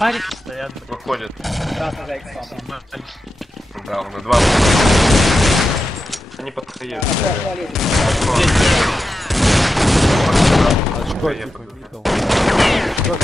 Парики стоят, блядь. Выходит. Красный за иксом. Да, он и два. Они под хае. Окно, туалет. Очко Хае типа.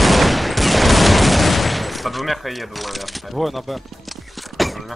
По двумя хае двое. Двое на Б. По двумя.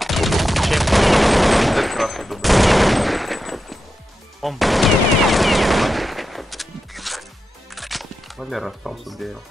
Это красный дубль. Он, Валера остался белый.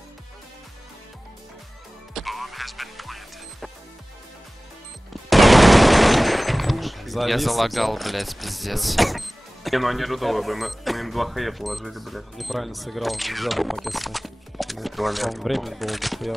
Я залагал, блядь, пиздец. Не, ну они рудовые бы, мы, мы им два хае положили, блядь. Неправильно сыграл, нельзя пакет время было дохуя.